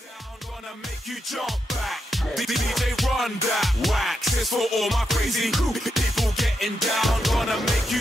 down, gonna make you jump back. DJ run that wax. It's for all my crazy. People getting down, gonna make you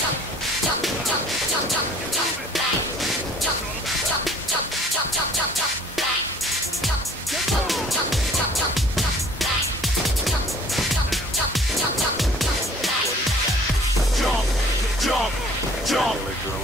jump, jump, jump, jump, jump, jump, back. Jump, jump, jump, jump, jump, jump, jump, back. Jump, jump, jump, jump, jump, jump, back. Jump, jump, jump, jump, jump, jump, back. Jump, jump, jump,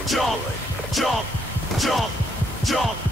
jump, jump, jump, jump